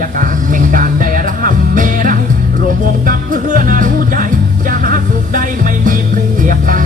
ยากาศแห่งการได้รำเมรังรวมวงกับเพื่อนรู้ใจ จะหาสุขได้ไม่มีเปรียบตา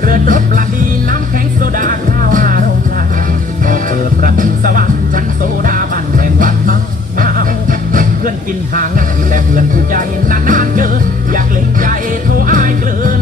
เรือรถปลาดีน้ำแข็งโซดาข้าวอารมณ์ลาพอเปิดประตูสวรรค์ชั้นโซดาบ้านแห่งวัดเมาเมาเพื่อนกินหางง่ายแต่เพื่อนผู้ใจนานๆเกินอยากเล่งใจโทรอายเกิน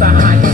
สหาย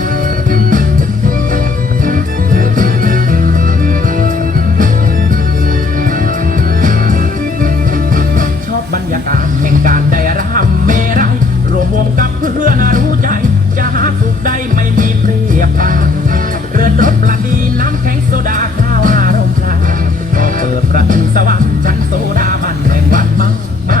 ว่ฉันโซดาบันแห่งวัดมังมา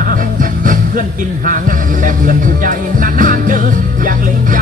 เพื่อนกินหาง่ายแต่เพื่อนผู้ใจนานๆเจออยากเล่นใจ